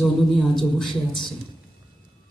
জননী আজও বসে আছে।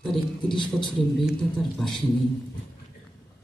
তার একত্রিশ বছরের মেয়েটা তার পাশে নেই।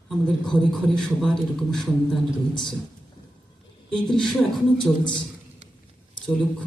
আমাদের ঘরে ঘরে সবার এরকম সন্তান রয়েছে। এই দৃশ্য এখনও চলছে। চলুক।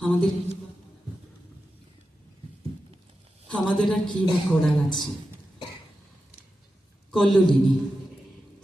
আমাদের আমাদের আর কি বা করার আছে? কল্লোলিনী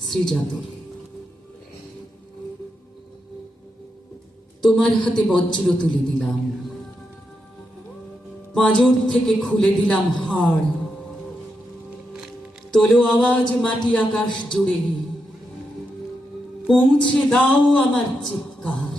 শ্রীজাতর তোমার হাতে বজ্র তুলে দিলাম। পাঁজর থেকে খুলে দিলাম হাড়। তোলো আওয়াজ মাটি আকাশ জুড়ে। পৌঁছে দাও আমার চিৎকার।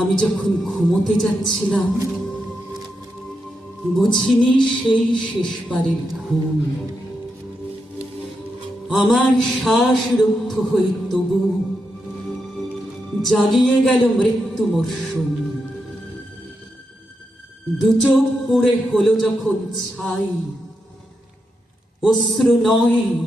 আমি যখন ঘুমোতে যাচ্ছিলাম, বুঝিনি সেই শেষবারের ঘুম। আমার শ্বাস রুদ্ধ হয়ে তবু জাগিয়ে গেল মৃত্যু মরশুম। দু চোখ পুড়ে হলো যখন ছাই। অশ্রু নয়,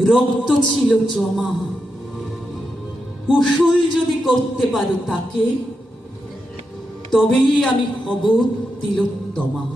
রক্ত ছিল জমা। উসুল যদি করতে পারো তাকে, তবেই আমি হব তিলোত্তমা।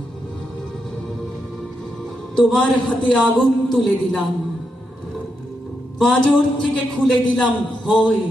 তোমার হাতে আগুন তুলে দিলাম পাঁজর থেকে খুলে দিলাম ভয়।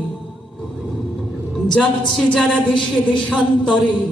যাচ্ছে যারা দেশে দেশান্তরে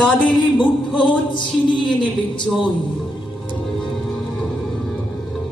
তাদেরই মুঠো ছিনিয়ে নেবে জয়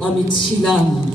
আমি ছিলাম।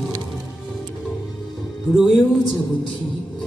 রয়েও যাব ঠিক।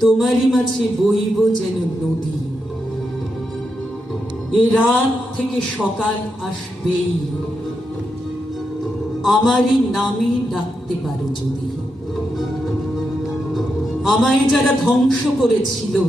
তোমারই মাঝে বইব যেন নদী। এ রাত থেকে সকাল আসবেই। আমারই নামে ডাকতে পারো যদি। আমায় যারা ধ্বংস করেছিল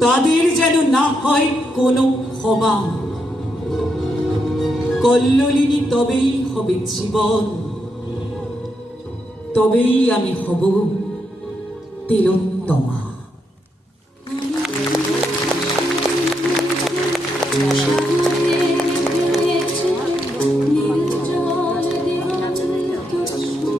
তাদের যেন না হয় কোনো ক্ষমা। কল্লোলিনী তবেই হবে জীবন। তবেই আমি হব তিলোত্তমা।